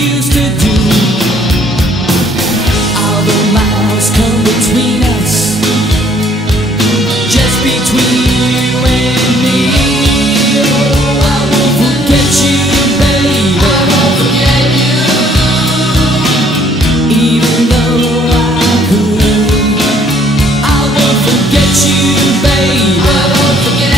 you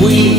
weak,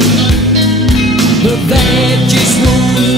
but that just won't.